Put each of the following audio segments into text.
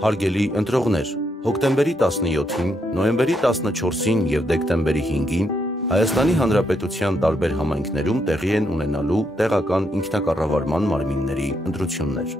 Հարգելի ընտրողներ, հոկտեմբերի 17-ին, նոյեմբերի 14-ին եւ դեկտեմբերի 5-ին Հայաստանի Հանրապետության տարբեր համայնքներում տեղի են ունենալու տեղական ինքնակառավարման մարմինների ընտրություններ։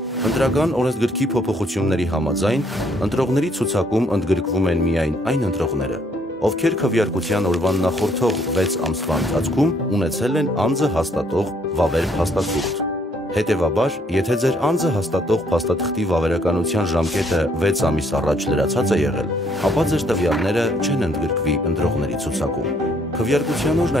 Ընտրական օրենսգրքի փոփոխությունների համաձայն ընտրողների ցուցակում ընդգրկվում են միայն այն ընտրողները, ովքեր քվեարկության օրվան նախորդող 6 ամսվա ընթացքում ունեցել են անձը հաստատող վավեր փաստաթուղթ։ Հետևաբար, եթե ձեր անձը հաստատող փաստաթղթի վավերականության ժամկետը 6 ամիս առաջ լրացած է եղել, ապա ձեր տվյալները չեն ընդգրկվի ընտրողների ցուցակում։ Քվեարկության օրն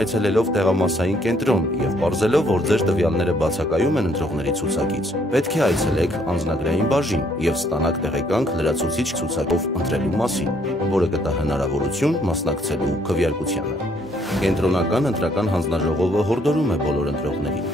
այցելելով տեղամասային կենտրոն եւ ողջելով, որ ձեր տվյալները բացակայում են ընտրողների ցուցակից, պետք է այցելեք անձնագրային բաժին եւ ստանաք տեղեկանք լրացուցիչ ցուցակով ընտրելու մասին, որը կտա հնարավորություն մասնակցելու քվեարկությանը։ Կենտրոնական ընտրական հանձնաժողովը հորդորում է բոլոր ընտրողներին։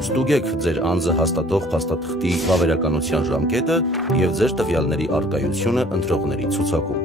Ստուգեք ձեր անձը հաստատող փաստաթղթի վավերականության ժամկետը եւ ձեր տվյալների արկայությունը ընտրողների ցուցակում։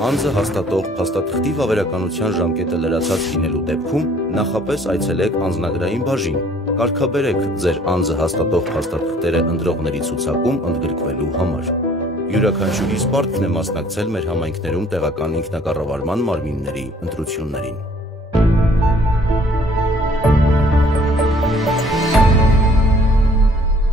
Անձը հաստատող փաստաթղթի վավերականության ժամկետը լրացած լինելու դեպքում նախապես այցելեք անձնագրային բաժին, կարգաբերեք ձեր անձը հաստատող փաստաթղթերը ընտրողների ցուցակում ընդգրկվելու համար։ Յուրաքանչյուրի սպարտքն է մասնակցել մեր համայնքներում տեղական ինքնակառավարման մարմինների ընտրություններին։